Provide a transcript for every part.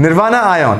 Nirvana Ion.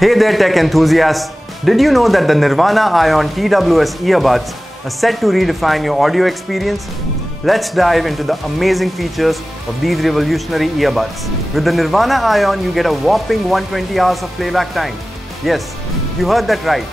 Hey there tech enthusiasts. Did you know that the Nirvana Ion TWS earbuds are set to redefine your audio experience? Let's dive into the amazing features of these revolutionary earbuds. With the Nirvana Ion, you get a whopping 120 hours of playback time. Yes, you heard that right.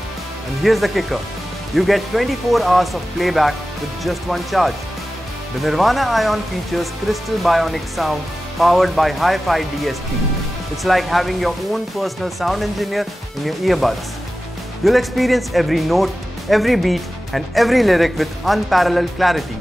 And here's the kicker. You get 24 hours of playback with just one charge. The Nirvana Ion features crystal bionic sound powered by Hi-Fi DSP. It's like having your own personal sound engineer in your earbuds. You'll experience every note, every beat and every lyric with unparalleled clarity.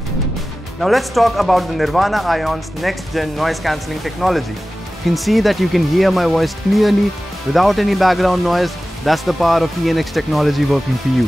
Now let's talk about the Nirvana Ion's next-gen noise cancelling technology. You can see that you can hear my voice clearly without any background noise. That's the power of ENX technology working for you.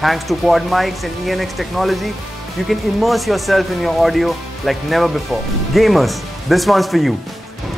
Thanks to quad mics and ENX technology, you can immerse yourself in your audio like never before. Gamers, this one's for you.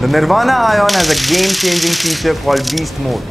The Nirvana Ion has a game-changing feature called Beast Mode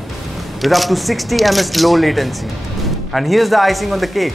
with up to 60 ms low latency. And here's the icing on the cake,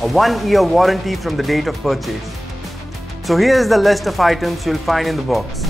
a one-year warranty from the date of purchase. So here's the list of items you'll find in the box.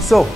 So,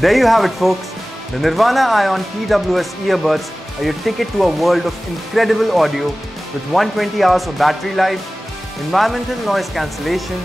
there you have it folks. The Nirvana Ion TWS earbuds are your ticket to a world of incredible audio with 120 hours of battery life environmental noise cancellation,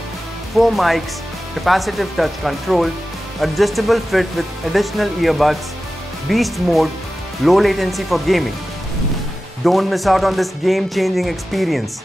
4 mics, capacitive touch control, adjustable fit with additional earbuds, beast mode, low latency for gaming. Don't miss out on this game-changing experience.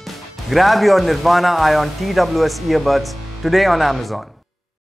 Grab your Nirvana Ion TWS earbuds today on Amazon.